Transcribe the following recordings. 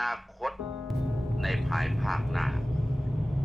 นาคตในภายภาคหน้า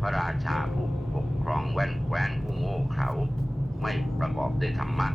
พระราชาผู้ปกครองแว่นแคว้นผู้โง่เขลาไม่ประกอบด้วยธรรมะ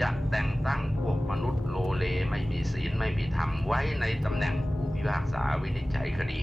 จะแต่งตั้งพวกมนุษย์โลเลไม่มีศีลไม่มีธรรมไว้ในตำแหน่งผู้พิพากษาวินิจฉัยคดี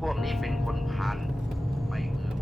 พวกนี้เป็นคนพาลไม่เอื้อ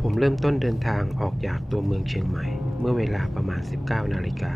ผมเริ่มต้นเดินทางออกจากตัวเมืองเชียงใหม่ เมื่อเวลาประมาณ 19 นาฬิกา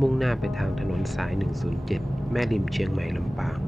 มุ่งหน้าไปทางถนนสาย 107 แม่ริมเชียงใหม่ลำปาง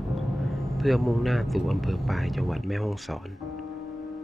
เพื่อมุ่งหน้าสู่อำเภอปลายจังหวัดแม่ฮ่องสอน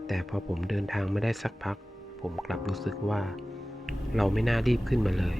แต่พอผมเดินทางไม่ได้สักพัก ผมกลับรู้สึกว่า เราไม่น่ารีบขึ้นมาเลย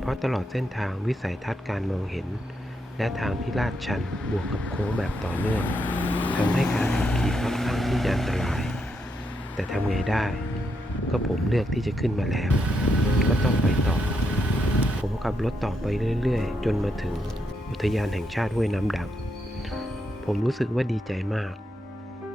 เพราะตลอดเส้นทางวิสัยทัศน์การมองเห็น และทางที่ลาดชันบวกกับโค้งแบบต่อเนื่องทำให้การขับขี่ค่อนข้างที่จะอันตราย แต่ทำไงได้ ก็ผมเลือกที่จะขึ้นมาแล้ว ก็ต้องไปต่อ ผมขับรถต่อไปเรื่อย ๆ จนมาถึง อุทยานแห่งชาติห้วยน้ำดัง ผมรู้สึกว่าดีใจมาก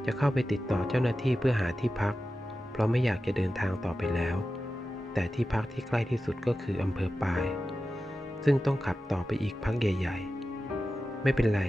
จะเข้าไปติดต่อเจ้าหน้าที่เพื่อหาที่พัก เพราะไม่อยากจะเดินทางต่อไปแล้ว แต่ที่พักที่ใกล้ที่สุดก็คืออำเภอปาย ซึ่งต้องขับต่อไปอีกพักใหญ่ ๆ ไม่เป็นไร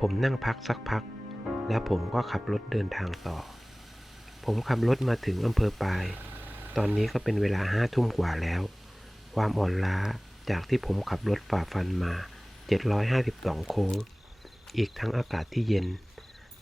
ผมนั่งพักสักพัก แล้วผมก็ขับรถเดินทางต่อ ผมขับรถมาถึงอำเภอปาย ตอนนี้ก็เป็นเวลาห้าทุ่มกว่าแล้ว ความอ่อนล้าจากที่ผมขับรถฝ่าฟันมา 752 โค้ง อีกทั้งอากาศที่เย็น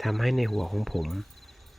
ทำให้ในหัวของผม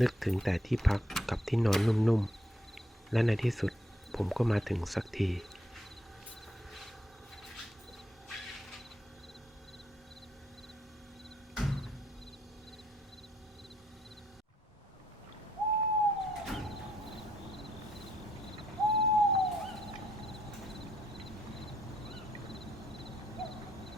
นึกถึงแต่ที่พักกับที่นอนนุ่มๆ และในที่สุดผมก็มาถึงสักที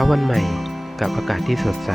าวันใหม่กับอากาศที่สดใส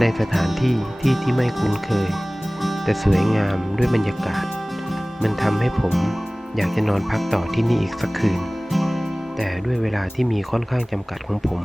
ในสถานที่ที่ที่ไม่คุ้นเคย แต่สวยงามด้วยบรรยากาศ มันทำให้ผมอยากจะนอนพักต่อที่นี่อีกสักคืน แต่ด้วยเวลาที่มีค่อนข้างจำกัดของผม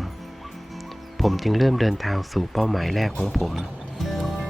ผมจึงเริ่มเดินทางสู่เป้าหมายแรกของผม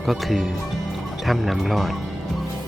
ก็คือถ้ำน้ำลอด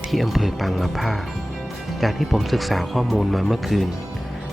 ที่อำเภอปางมะผ้า จากที่ผมศึกษาข้อมูลมาเมื่อคืน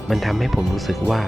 มันทำให้ผมรู้สึกว่า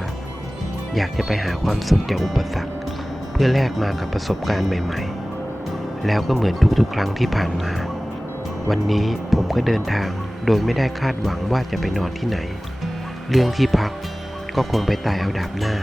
อยากจะไปหาความสุขจากอุปสรรค เพื่อแลกมากับประสบการณ์ใหม่ ๆ แล้วก็เหมือนทุกๆ ครั้งที่ผ่านมา วันนี้ผมก็เดินทางโดยไม่ได้คาดหวังว่าจะไปนอนที่ไหน เรื่องที่พักก็คงไปตายเอาดาบหน้า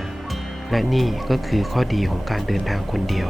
และนี่ก็คือข้อดีของการเดินทางคนเดียว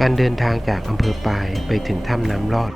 การเดินทางจากอำเภอปายไปถึงถ้ำน้ำลอด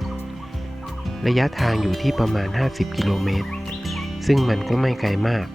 ระยะทางอยู่ที่ประมาณ 50 กิโลเมตร ซึ่งมันก็ไม่ไกลมาก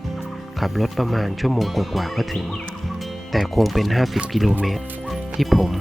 ขับรถประมาณชั่วโมงกว่าๆก็ถึง แต่คงเป็น 50 กิโลเมตร ที่ผม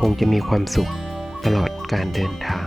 คงจะมีความสุขตลอดการเดินทาง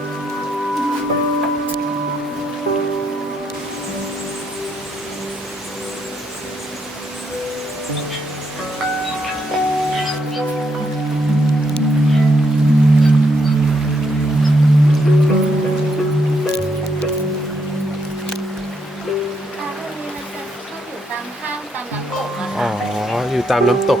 ตามน้ำตก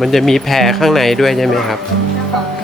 มันจะมีแพข้างในด้วยใช่ไหมครับเจ้าของแพ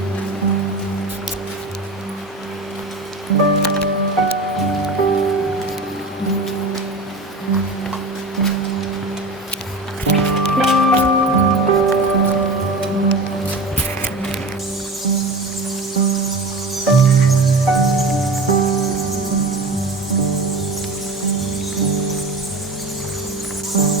แ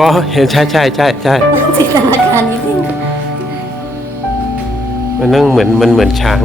อืมอ๋อเห็นใช่ใช่ใช่ใช่จินตนาการนิดนึงค่ะมันนั่งเหมือนมันเหมือนช้าง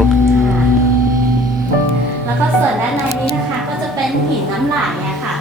แล้วก็ส่วนด้านในนี้นะคะ ก็จะเป็นหินน้ำไหลอะค่ะ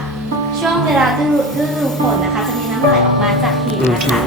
ช่วงเวลาฤดูฤดูฝนนะคะ จะมีน้ำไหลออกมาจากหินนะคะ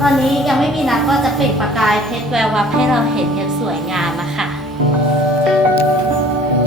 ตอนนี้ยังไม่มีน้ำก็จะเปล่งประกายเพชรแวววับให้เราเห็นอย่างสวยงามอะค่ะ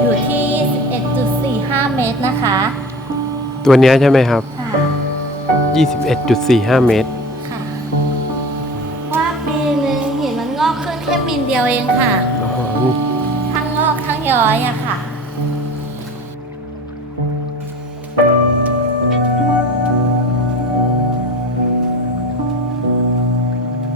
อยู่ที่ 11.45 เมตรนะคะ ตัวเนี้ยใช่ไหมครับค่ะ 21.45 เมตร ค่ะ ว่าปีหนึ่งหินมันงอกขึ้นแค่มิลเดียวเองค่ะอ๋อทั้งงอกทั้งย้อยอะค่ะ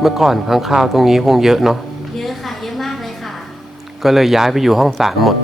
เมื่อก่อนข้างข้าวตรงนี้คงเยอะเนาะ เยอะค่ะ เยอะมากเลยค่ะ ก็เลยย้ายไปอยู่ห้องสามหมด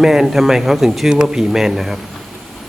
แมนทำไมเขาถึงชื่อว่าผีแมนนะครับ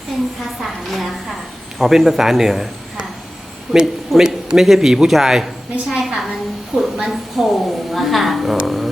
เป็นภาษาเหนือค่ะ อ๋อเป็นภาษาเหนือ ค่ะไม่ไม่ไม่ใช่ผีผู้ชาย ไม่ใช่ค่ะ มันผุดมันโผล่อะค่ะ อ๋อ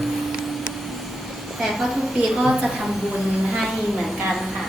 แต่ก็ทุกปีก็จะทำบุญให้เหมือนกันค่ะ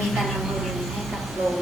มีการทำบุญให้กับโรง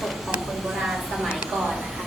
ศพของคนโบราณสมัยก่อนนะคะ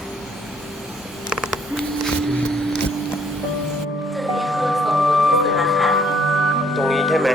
ตรงนี้ใช่ไหม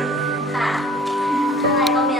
ค่ะข้างในก็มี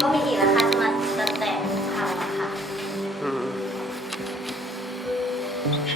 ก็มีอีกนะคะจะมาจะแตะเขาอะค่ะ อืม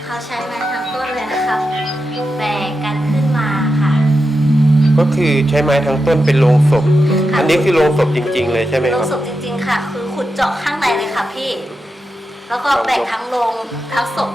เขาใช้ไม้ทั้งต้นเลยนะคบแบกกันขึ้นมาค่ะ ก็คือใช้ไม้ทั้งต้นเป็นโรงศพอันนี้คือโรงศพจริง ๆ เลยใช่ไหมโรคงรับ ศพจริง ๆ ค่ะ คือขุดเจาะข้างในเลยค่ะพี่ แล้วก็แบกทั้งโรงทั้งศพ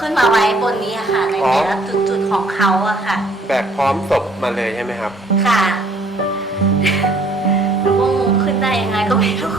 ขึ้นมาไว้บนนี้ค่ะ ในอ๋อ แต่ละจุดๆของเขาอะค่ะ แบกพร้อมศพมาเลยใช่ไหมครับ ค่ะหนูก็งงขึ้นได้ยังไงก็ไม่รู้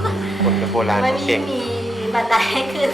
คนโบราณไม่เขามีเก่งมีบันไดให้ขึ้น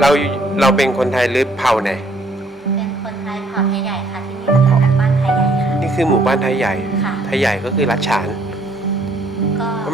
เราเราเป็นคนไทยหรือเผ่าไหนเป็นคนไทยเผ่าไทยใหญ่ค่ะที่นี่นะคะบ้านไทยใหญ่ค่ะนี่คือหมู่บ้านไทยใหญ่ค่ะ ไทยใหญ่ก็คือรัชฉานก็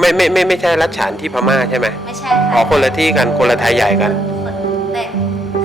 ไม่ไม่ไม่ไม่ใช่รัชฉานที่พม่าใช่ไหมไม่ใช่อ๋อค่ะคนละที่กันคนละไทยใหญ่กัน คนแต่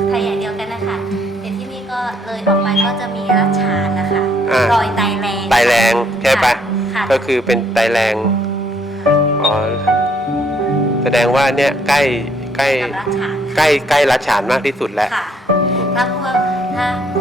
ไทยใหญ่เดียวกันนะคะแต่ที่นี่ก็เลยออกไปก็จะมีรัชฉานนะคะอ่าดอยไตแรงไตแรงใช่ปะค่ะก็คือเป็นไตแรงอ๋อแสดงว่าเนี่ยใกล้ใกล้กับรัชฉานใกล้ใกล้รัชฉานมากที่สุดแล้ว ค่ะ ถ้าพวกถ้าค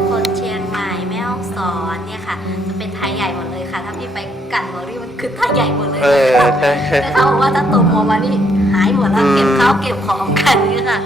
พี่ไปกันวอรี่มันคือไทยใหญ่หมดเลยเออใช่ แต่เขาบอกว่าถ้าตกหัวมานี่หายหมดแล้วอืมเก็บข้าวเก็บของกันนี่ค่ะ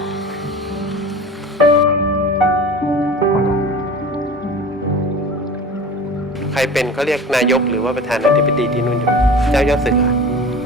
ใครเป็นเขาเรียกนายกหรือว่าประธานาธิบดีที่นู่นอยู่ เจ้ายอดศึกเหรอ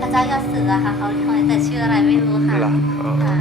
พระเจ้ายอดเสือค่ะเขาคอยแต่ชื่ออะไรไม่รู้ค่ะเหรออ๋อ ค่ะ